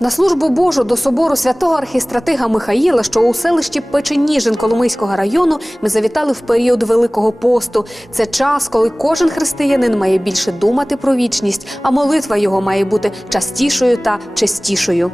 На службу Божу до собору святого архістратига Михаїла, що у селищі Печеніжин Коломийського району, ми завітали в період Великого посту. Це час, коли кожен християнин має більше думати про вічність, а молитва його має бути частішою та чистішою.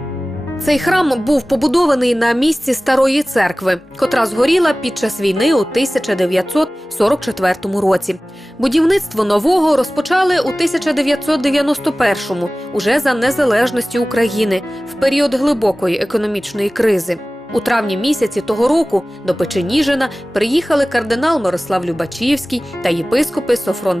Цей храм був побудований на місці старої церкви, котра згоріла під час війни у 1944 році. Будівництво нового розпочали у 1991-му, уже за незалежності України, в період глибокої економічної кризи. У травні місяці того року до Печеніжина приїхали кардинал Мирослав Любачівський та єпископи Софрон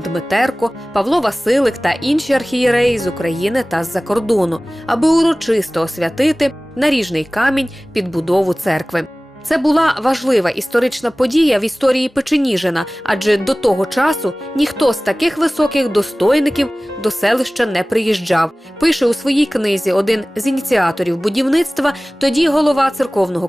Дмитерко, Павло Василик та інші архієреї з України та з-за кордону, аби урочисто освятити наріжний камінь під будову церкви. Це була важлива історична подія в історії Печеніжина, адже до того часу ніхто з таких високих достойників до селища не приїжджав. Пише у своїй книзі один з ініціаторів будівництва, тоді голова церковного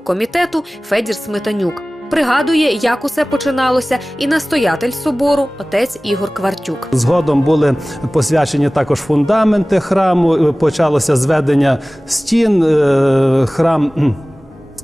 комітету Федір Сметанюк. Пригадує, як усе починалося, і настоятель собору, отець Ігор Квартюк. Згодом були посвячені також фундаменти храму. Почалося зведення стін. е, Храм.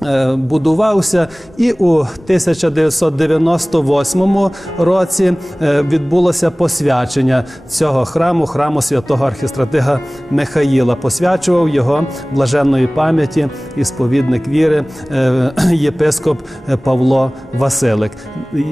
Е, Будувався, і у 1998 році е, відбулося посвячення цього храму, храму святого архістратига Михаїла. Посвячував його блаженної пам'яті і сповідник віри е, єпископ Павло Василик.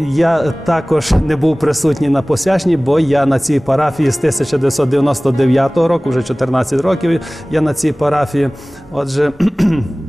Я також не був присутній на посвяченні, бо я на цій парафії з 1999 року, вже 14 років. Я на цій парафії. Отже.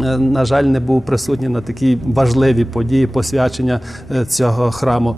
Е, На жаль, не був присутній на такій важливій події посвячення е, цього храму.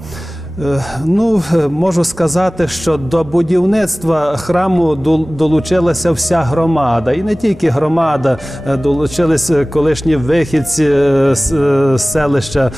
Е, Ну, е, можу сказати, що до будівництва храму дол- долучилася вся громада, і не тільки громада, е, долучились колишні вихідці з селища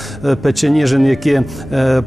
Печеніжин, які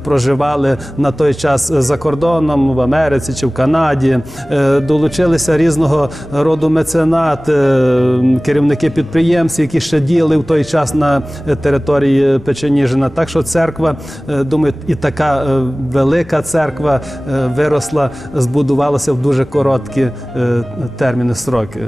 проживали на той час за кордоном в Америці чи в Канаді. Долучилися різного роду меценати, е, керівники підприємств, які ще діяли в той час на території Печеніжина. Так що церква, думаю, і така велика церква е, виросла, збудувалася в дуже короткі е, терміни строки.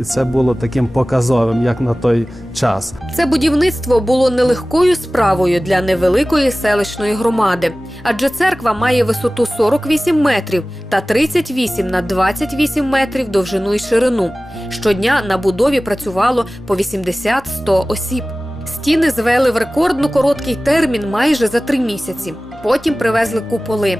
І це було таким показовим, як на той час. Це будівництво було нелегкою справою для невеликої селищної громади, адже церква має висоту 48 метрів та 38 на 28 метрів довжину і ширину. Щодня на будові працювало по 80-100 осіб. Стіни звели в рекордно короткий термін майже за три місяці. Потім привезли куполи.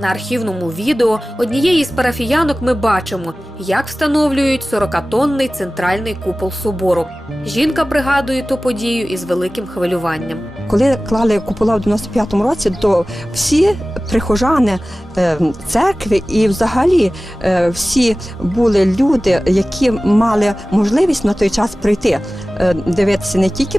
На архівному відео однієї з парафіянок ми бачимо, як встановлюють 40-тонний центральний купол собору. Жінка пригадує ту подію із великим хвилюванням. Коли клали купола в 95-му році, то всі прихожани е, церкви і взагалі е, всі були люди, які мали можливість на той час прийти. Е, Дивитися не тільки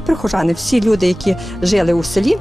прихожани, всі люди, які жили у селі.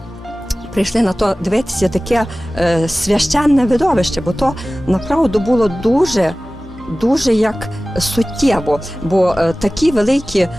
Прийшли на то дивитися таке е, священне видовище, бо то направду було дуже, дуже як суттєво. Бо е, такі великі е,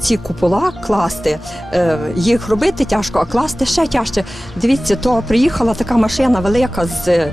ці купола класти, е, їх робити тяжко, а класти ще тяжче. Дивіться, то приїхала така машина велика з е,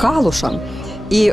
калушем, і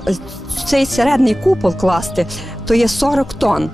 цей середній купол класти то є 40 тонн.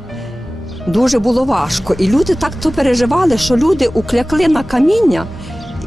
Дуже було важко. І люди так то переживали, що люди уклякли на каміння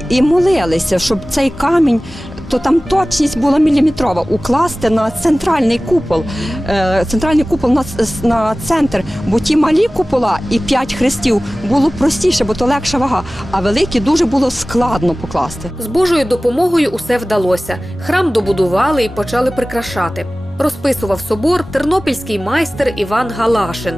і молилися, щоб цей камінь. То там точність була міліметрова укласти на центральний купол, е, центральний купол на, на центр, бо ті малі купола і п'ять хрестів було простіше, бо то легша вага, а великі дуже було складно покласти. З Божою допомогою усе вдалося. Храм добудували і почали прикрашати. Розписував собор тернопільський майстер Іван Галашин.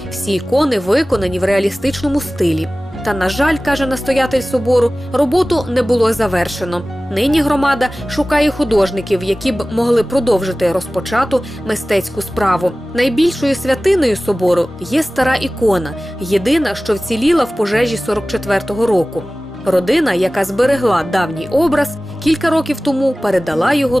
Всі ікони виконані в реалістичному стилі. Та, на жаль, каже настоятель собору, роботу не було завершено. Нині громада шукає художників, які б могли продовжити розпочату мистецьку справу. Найбільшою святиною собору є стара ікона, єдина, що вціліла в пожежі 44-го року. Родина, яка зберегла давній образ, кілька років тому передала його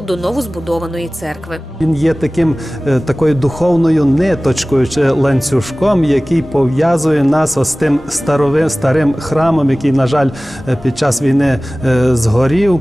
до новозбудованої церкви. Він є таким е, такою духовною ниточкою чи ланцюжком, який пов'язує нас з тим старовим старим храмом, який, на жаль, е, під час війни е, згорів.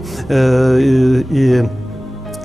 І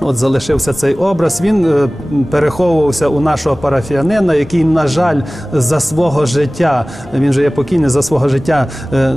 От залишився цей образ. Він е, переховувався у нашого парафіянина, який, на жаль, за свого життя, він же є покійний, за свого життя е,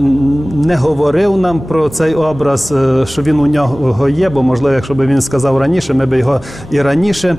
не говорив нам про цей образ, е, що він у нього є. Бо, можливо, якщо б він сказав раніше, ми б його і раніше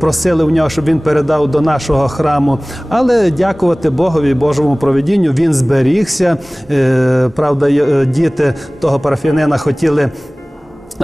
просили у нього, щоб він передав до нашого храму. Але дякувати Богові Божому проведінню, він зберігся. Правда, діти того парафіянина хотіли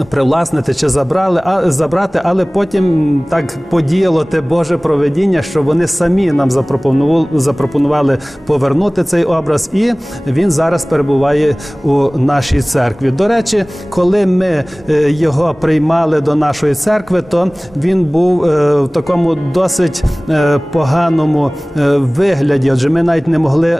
привласнити чи забрали, а забрати, але потім так подіяло те Боже проведіння, що вони самі нам запропонували, запропонували повернути цей образ, і він зараз перебуває у нашій церкві. До речі, коли ми е, його приймали до нашої церкви, то він був е, в такому досить е, поганому вигляді. Адже ми навіть не могли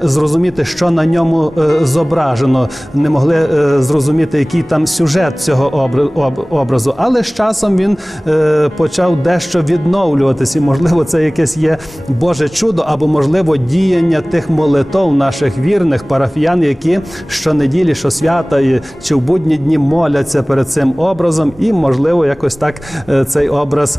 зрозуміти, що на ньому зображено, не могли зрозуміти, який там сюжет цього обра- об- образу. Але з часом він е, почав дещо відновлюватися. Можливо, це якесь є Боже чудо, або можливо діяння тих молитов наших вірних парафіян, які щонеділі, щосвята і чи в будні дні моляться перед цим образом, і можливо якось так е, цей образ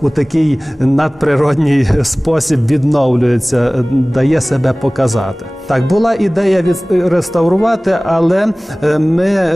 у такий надприродній спосіб відновлюється, е, дає себе показати. Так була ідея відреставрувати, але е, ми.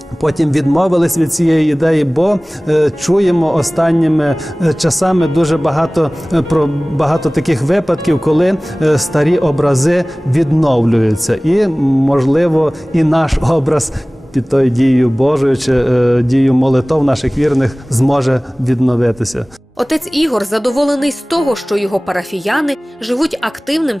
Потім відмовились від цієї ідеї, бо е, чуємо останніми е, часами дуже багато е, про багато таких випадків, коли старі образи відновлюються, і можливо, і наш образ під тою дією Божою чи е, дією молитов наших вірних зможе відновитися. Отець Ігор задоволений з того, що його парафіяни живуть активним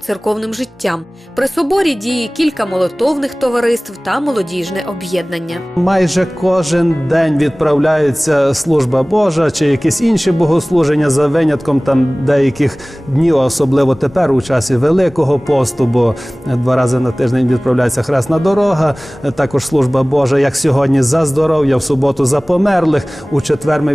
церковним життям. При соборі діє кілька молитовних товариств та молодіжне об'єднання. Майже кожен день відправляється служба Божа чи якісь інші богослуження за винятком там деяких днів, особливо тепер у часі Великого посту, бо два рази на тиждень відправляється хресна дорога. Також служба Божа, як сьогодні, за здоров'я, в суботу за померлих. У четвер ми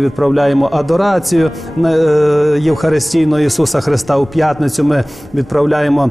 відправляємо адорацію е, Євхаристійного Ісуса Христа. У п'ятницю ми відправляємо.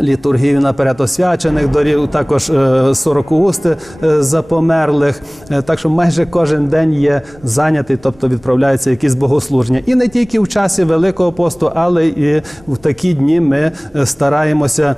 Літургію наперед освячених дорів, також е, сорокоусти е, за померлих. Е, Так що майже кожен день є зайнятий, тобто відправляються якісь богослуження. І не тільки в часі Великого посту, але і в такі дні ми стараємося,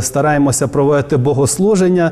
стараємося проводити богослуження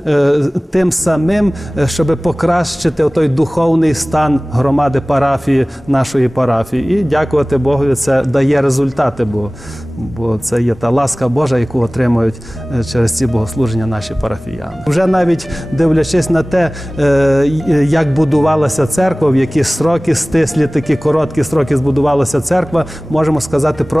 тим самим, щоб покращити той духовний стан громади парафії нашої парафії. І дякувати Богові, це дає результати, бо, бо це є та ласка Божа, яку отримують е, через ці богослуження наші парафіяни. Вже навіть дивлячись на те, е, як будувалася церква, в які строки стислі, такі короткі строки збудувалася церква, можемо сказати про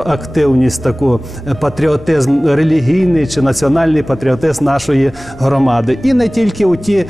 активність таку е, патріотизм релігійний чи національний патріотизм нашої громади. І не тільки у ті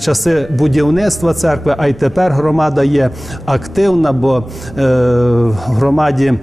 часи будівництва церкви, а й тепер громада є активна, бо в громаді.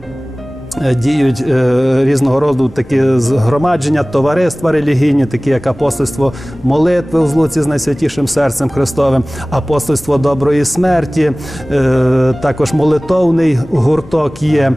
Е, Діють е, різного роду такі згромадження, товариства релігійні, такі як апостольство молитви у злуці з найсвятішим серцем Христовим, апостольство доброї смерті, е, також молитовний гурток є.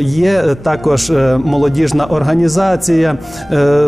Є також е, молодіжна організація, е,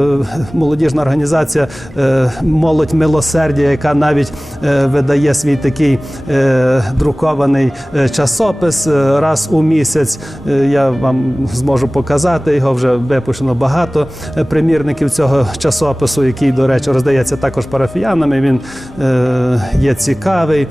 молодіжна організація е, Молодь милосердя, яка навіть е, видає свій такий е, друкований е, часопис е, раз у місяць. Е, Я вам зможу показати його. Вже випущено багато е, примірників цього часопису, який, до речі, роздається також парафіянами. Він е, є цікавий.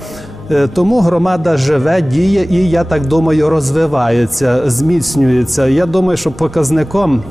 Е, Тому громада живе, діє і я так думаю, розвивається, зміцнюється. Я думаю, що показником.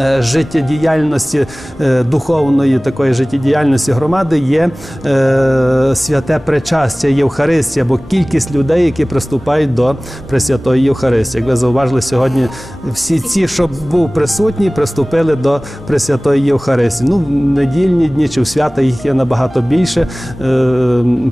Е, Життєдіяльності е, духовної такої життєдіяльності громади є е, святе причастя Євхаристія, або кількість людей, які приступають до Пресвятої Євхаристії. Як ви зауважили сьогодні, всі ці, що був присутні, приступили до Пресвятої Євхаристії. Ну, в недільні дні чи в свята їх є набагато більше.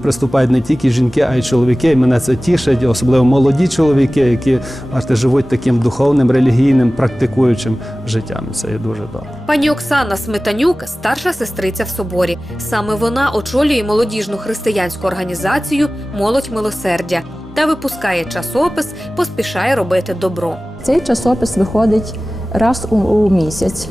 Приступають не тільки жінки, а й чоловіки. І мене це тішить, особливо молоді чоловіки, які бачите, живуть таким духовним, релігійним, практикуючим життям. Це є дуже добре. Пані Оксана Сметанюк старша сестриця в соборі. Саме вона очолює молодіжну християнську організацію Молодь милосердя та випускає часопис Поспішає робити добро. Цей часопис виходить раз у, у місяць.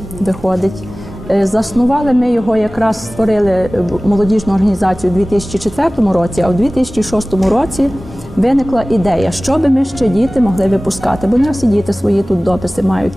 Виходить. Е, Заснували ми його, якраз створили е, молодіжну організацію у 2004 році, а в 2006 році виникла ідея, що би ми ще діти могли випускати, бо не всі діти свої тут дописи мають.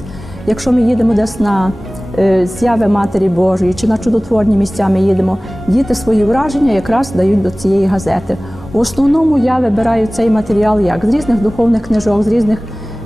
Якщо ми їдемо десь на е, зяви Матері Божої чи на чудотворні місця ми їдемо, діти свої враження якраз дають до цієї газети. В основному я вибираю цей матеріал як з різних духовних книжок, з різних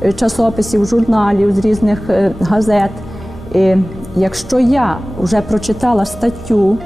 е, часописів, журналів, з різних е, газет. І якщо я вже прочитала статтю,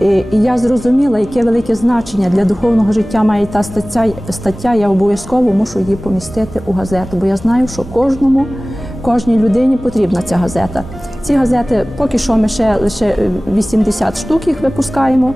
і я зрозуміла, яке велике значення для духовного життя має та стаття, стаття, я обов'язково мушу її помістити у газету, бо я знаю, що кожному, кожній людині потрібна ця газета. Ці газети поки що ми ще лише е, 80 штук їх випускаємо.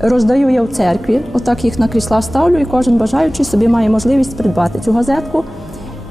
Роздаю я в церкві, отак їх на крісла ставлю, і кожен бажаючий собі має можливість придбати цю газетку.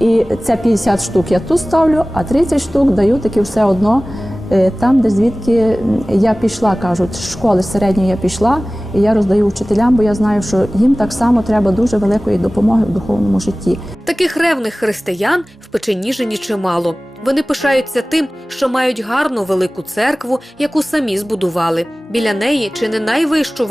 І це 50 штук я тут ставлю, а 30 штук даю таки все одно е, там, де звідки я пішла, кажуть, з школи середньої я пішла, і я роздаю вчителям, бо я знаю, що їм так само треба дуже великої допомоги в духовному житті. Таких ревних християн в Печеніжині чимало. Вони пишаються тим, що мають гарну велику церкву, яку самі збудували. Біля неї чи не найвищу в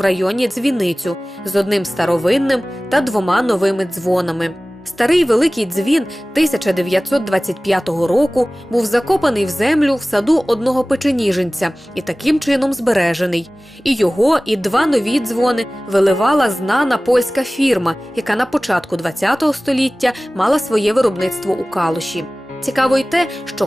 районі дзвіницю з одним старовинним та двома новими дзвонами. Старий великий дзвін 1925 року був закопаний в землю в саду одного печеніженця і таким чином збережений. І його, і два нові дзвони виливала знана польська фірма, яка на початку ХХ століття мала своє виробництво у Калуші. Цікаво й те, що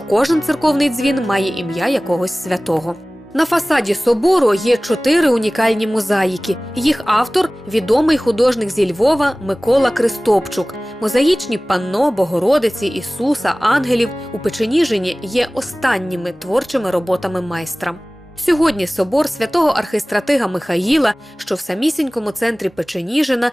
кожен церковний дзвін має ім'я якогось святого. На фасаді собору є чотири унікальні мозаїки. Їх автор відомий художник зі Львова Микола Кристопчук. Мозаїчні панно, Богородиці, Ісуса, ангелів у Печеніжині є останніми творчими роботами майстра. Сьогодні собор святого архистратига Михаїла, що в самісінькому центрі Печеніжина,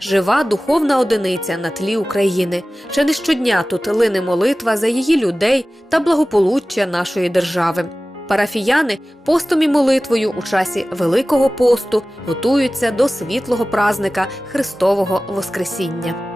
жива духовна одиниця на тлі України. Чи не щодня тут лине молитва за її людей та благополуччя нашої держави. Парафіяни постом і молитвою у часі Великого посту готуються до світлого празника Христового Воскресіння.